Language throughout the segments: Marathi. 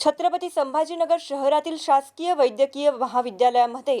छत्रपती संभाजीनगर शहरातील शासकीय वैद्यकीय महाविद्यालयामध्ये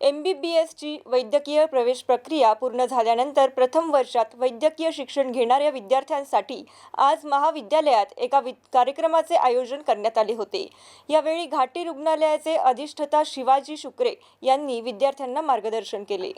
एम बी बी एसची वैद्यकीय प्रवेश प्रक्रिया पूर्ण झाल्यानंतर प्रथम वर्षात वैद्यकीय शिक्षण घेणाऱ्या विद्यार्थ्यांसाठी आज महाविद्यालयात एका वि कार्यक्रमाचे आयोजन करण्यात आले होते. यावेळी घाटी रुग्णालयाचे अधिष्ठता शिवाजी शुक्रे यांनी विद्यार्थ्यांना मार्गदर्शन केले.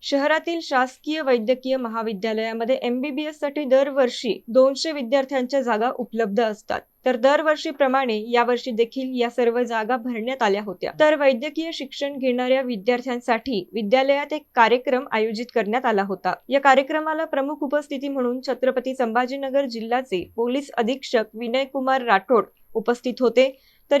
शहरातील शासकीय वैद्यकीय महाविद्यालयामध्ये एम बी बी एससाठी दरवर्षी दोनशे विद्यार्थ्यांच्या जागा उपलब्ध असतात. तर दरवर्षीप्रमाणे यावर्षी देखील या सर्व जागा भरण्यात आल्या होत्या. तर वैद्यकीय शिक्षण घेणाऱ्या विद्यार्थ्यांसाठी विद्यालयात एक कार्यक्रम आयोजित करण्यात आला होता. या कार्यक्रमाला प्रमुख उपस्थिती म्हणून छत्रपती संभाजीनगर जिल्ह्याचे पोलीस अधीक्षक विनय कुमार राठोड उपस्थित होते. तर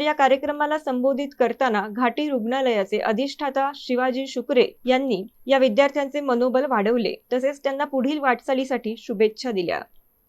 या कार्यक्रमाला संबोधित करताना घाटी रुग्णालयाचे अधिष्ठाता शिवाजी शुक्रे यांनी या विद्यार्थ्यांचे मनोबल वाढवले. तसेच त्यांना पुढील वाटचालीसाठी शुभेच्छा दिल्या.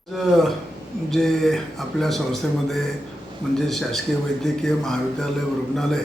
जे आपल्या संस्थेमध्ये म्हणजे शासकीय वैद्यकीय महाविद्यालय रुग्णालय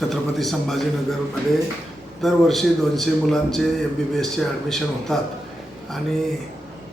छत्रपती संभाजीनगरमध्ये दरवर्षी दोनशे मुलांचे एम बी बी एसचे ॲडमिशन होतात. आणि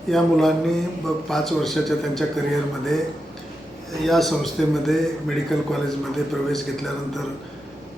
या मुलांनी ब पाच वर्षाच्या त्यांच्या करिअरमध्ये या संस्थेमध्ये मेडिकल कॉलेजमध्ये प्रवेश घेतल्यानंतर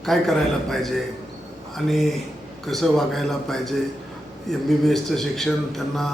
काय करायला पाहिजे आणि कसं वागायला पाहिजे? एम बी बी एसचं शिक्षण त्यांना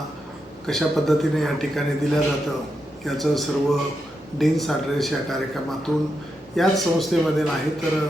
कशा पद्धतीने या ठिकाणी दिलं जातं याचं सर्व डीन ॲड्रेस या कार्यक्रमातून याच संस्थेमध्ये नाही तर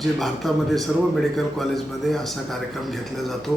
जे भारतामध्ये सर्व मेडिकल कॉलेजमध्ये असा कार्यक्रम घेतला जातो.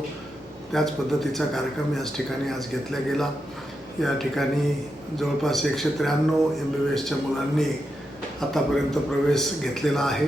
त्याच पद्धतीचा कार्यक्रम याच ठिकाणी आज घेतला गेला. या ठिकाणी जवळपास एकशे त्र्याण्णव एम बी बी एसच्या मुलांनी आतापर्यंत प्रवेश घेतलेला आहे.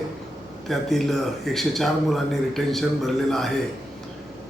त्यातील एकशे चार मुलांनी रिटेन्शन भरलेलं आहे.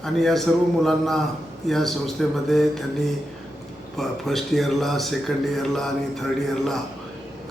आणि या सर्व मुलांना या संस्थेमध्ये त्यांनी फ फर्स्ट इयरला सेकंड इयरला आणि थर्ड इयरला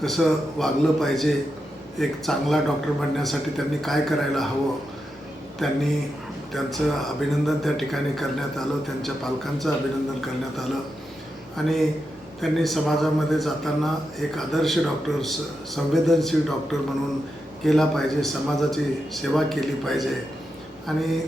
कसं वागलं पाहिजे एक चांगला डॉक्टर बनण्यासाठी त्यांनी काय करायला हवं त्यांनी त्यांचं अभिनंदन त्या ठिकाणी करण्यात आलं त्यांच्या पालकांचं अभिनंदन करण्यात आलं आणि त्यांनी समाजामध्ये जाताना एक आदर्श डॉक्टर स संवेदनशील डॉक्टर म्हणून केला पाहिजे समाजाची सेवा केली पाहिजे आणि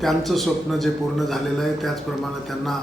त्यांचं स्वप्न जे पूर्ण झालेलं आहे त्याचप्रमाणे त्यांना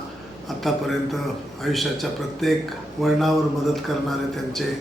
आत्तापर्यंत आयुष्याच्या प्रत्येक वळणावर मदत करणारे त्यांचे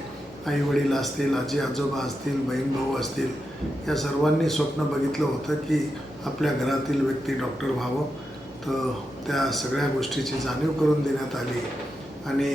आई वडील असतील आजी आजोबा असतील बहीण भाऊ असतील या सर्वांनी स्वप्न बघितलं होतं की आपल्या घरातील व्यक्ती डॉक्टर व्हावं. तर त्या सगळ्या गोष्टीची जाणीव करून देण्यात आली आणि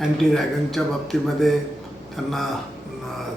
अँटी रॅगनच्या बाबतीमध्ये त्यांना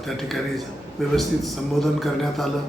त्या ठिकाणी व्यवस्थित संबोधन करण्यात आलं.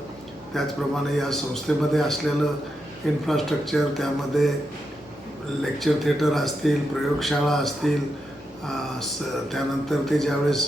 त्याचप्रमाणे या संस्थेमध्ये असलेलं इन्फ्रास्ट्रक्चर त्यामध्ये लेक्चर थिएटर असतील प्रयोगशाळा असतील स त्यानंतर ते ज्यावेळेस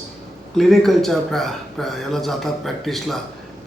क्लिनिकलच्या प्रा प्रा याला जातात प्रॅक्टिसला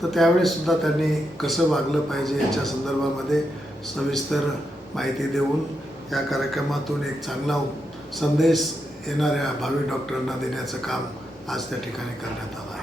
तर त्यावेळेससुद्धा त्यांनी कसं वागलं पाहिजे याच्या संदर्भामध्ये सविस्तर माहिती देऊन या कार्यक्रमातून एक चांगला संदेश येणाऱ्या भावी डॉक्टरांना देण्याचं काम आज त्या ठिकाणी करण्यात आलं आहे.